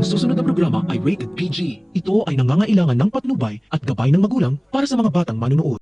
Ang susunod na programa ay rated PG. Ito ay nangangailangan ng patnubay at gabay ng magulang para sa mga batang manunood.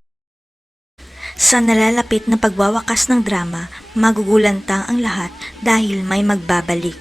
Sa nalalapit na pagwawakas ng drama, magugulantang ang lahat dahil may magbabalik.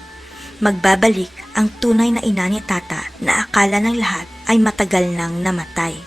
Magbabalik ang tunay na ina ni Tata na akala ng lahat ay matagal nang namatay.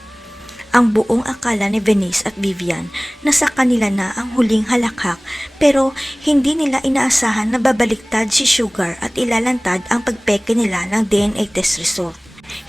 Ang buong akala ni Venice at Vivian na sa kanila na ang huling halakhak pero hindi nila inaasahan na babaliktad si Sugar at ilalantad ang pagpeke nila ng DNA test result.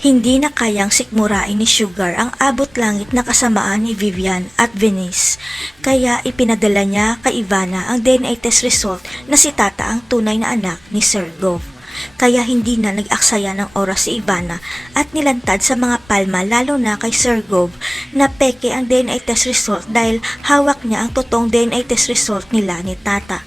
Hindi na kayang sikmurain ni Sugar ang abot langit na kasamaan ni Vivian at Venice. Kaya ipinadala niya kay Ivana ang DNA test result na si Tata ang tunay na anak ni Sir Gov. Kaya hindi na nag-aksaya ng oras si Ivana at nilantad sa mga palma lalo na kay Sir Gov na peke ang DNA test result dahil hawak niya ang totoong DNA test result nila ni Tata.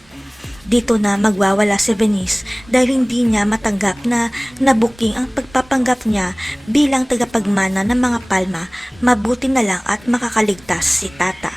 Dito na magwawala si Venice dahil hindi niya matanggap na nabuking ang pagpapanggap niya bilang tagapagmana ng mga palma, mabuti na lang at makakaligtas si Tata.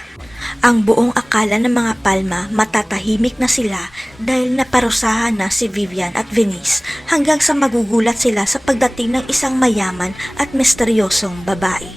Ang buong akala ng mga palma matatahimik na sila dahil naparusahan na si Vivian at Venice hanggang sa magugulat sila sa pagdating ng isang mayaman at misteryosong babae.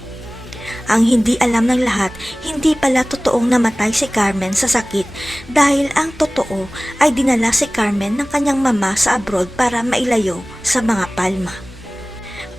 Ang hindi alam ng lahat, hindi pala totoong namatay si Carmen sa sakit dahil ang totoo ay dinala si Carmen ng kanyang mama sa abroad para mailayo sa mga palma.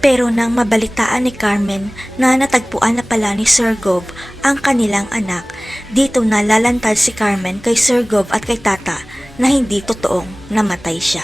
Pero nang mabalitaan ni Carmen na natagpuan na pala ni Sir Gov ang kanilang anak, dito na lalantad si Carmen kay Sir Gov at kay Tata na hindi totoong namatay siya.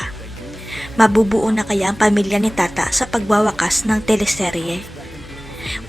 Mabubuo na kaya ang pamilya ni Tata sa pagwawakas ng teleserye?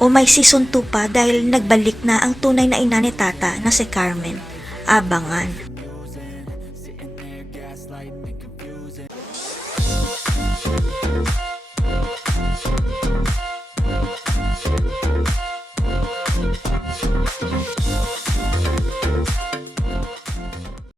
O may season 2 pa dahil nagbalik na ang tunay na ina ni Tata na si Carmen? Abangan.